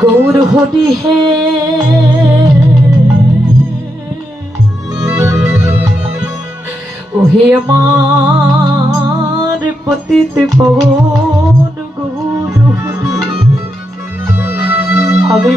গৌর হরি হে। ওহে আমার পতিত পবন গৌর আমি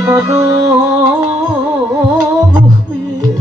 হয়ে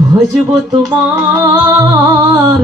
ভজব তোমার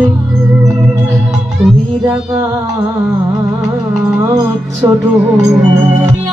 রাঙা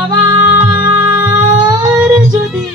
আবার যদি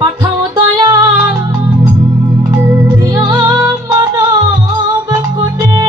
পাঠাও দয়াল দিও মানব কোটে।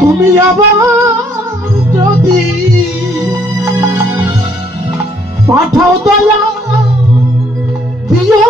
তুমি আবার যদি পাঠাও দয়া দিও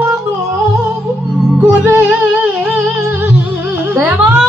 মানব করে যদি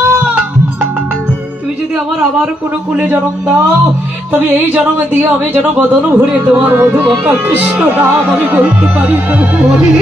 আমার আবার কোনো কুলে জন্ম দাও। তবে এই জন্মে দিয়ে আমি যেন বদল ভরে তোমার মধু বাঁকা কৃষ্ণ নাম আমি বলতে পারি। হরি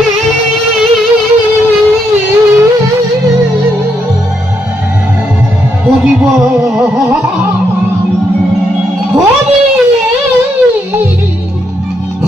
হরিব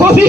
হরি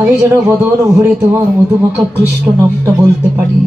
আমি যেন বদন ভরে তোমার মধুমাখা কৃষ্ণ নামটা বলতে পারি।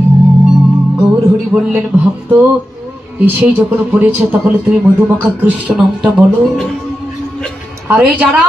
গৌর হরি বললেন, ভক্ত এসেই যখন পড়েছে তখন তুমি মধুমাখা কৃষ্ণ নামটা বলো। আর এই যারা,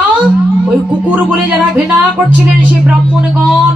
ওই কুকুর বলে যারা ঘৃণা করছিলেন সেই ব্রাহ্মণগণ,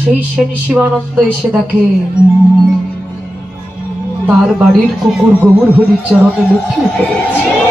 সেই সেন শিবানন্দ এসে দেখে। তার বাড়ির কুকুর গৌর হরির চরণে লক্ষ্মী পড়েছে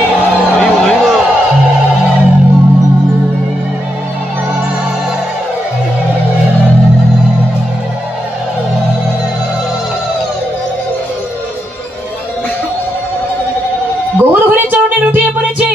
গৌর হরির চরণে লুটিয়ে পড়েছে।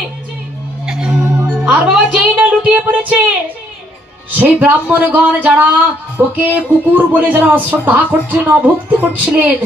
আর বাবা যেই না লুটিয়ে পড়েছে, সেই ব্রাহ্মণগণ যারা ওকে কুকুর বলে যারা অশ্রদ্ধা করছিলেন, অভক্তি করছিলেন,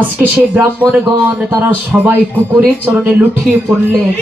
আজকে সেই ব্রাহ্মণগণ তারা সবাই কুকুরের চরণে লুটিয়ে পড়লেন।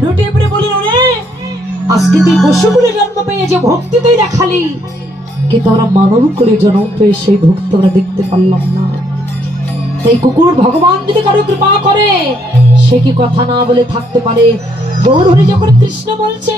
লুটিয়ে পড়ে বললেন, ওরে, আজকে তুই করে জন্ম পেয়ে যে ভক্তি তুই দেখালি। কিন্তু আমরা মানব করে জন্ম পেয়ে সেই ভক্তি আমরা দেখতে পারলাম না। এই কুকুর, ভগবান যদি কারও কৃপা করে, সে কি কথা না বলে থাকতে পারে? গৌর হরি যখন কৃষ্ণ বলছে,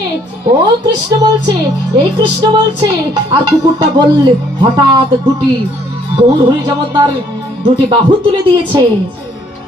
ও কৃষ্ণ বলছে, এই কৃষ্ণ বলছে, আর কুকুরটা বললে হঠাৎ দুটি গৌর হরি যেমন তার দুটি বাহু তুলে দিয়েছে,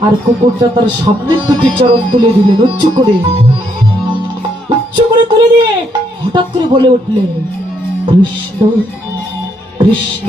আর কুকুরটা তার সামনের দুটি চরণ তুলে দিলেন উচ্চ করে। উচ্চ করে তুলে দিয়ে হঠাৎ করে বলে উঠলেন, কৃষ্ণ কৃষ্ণ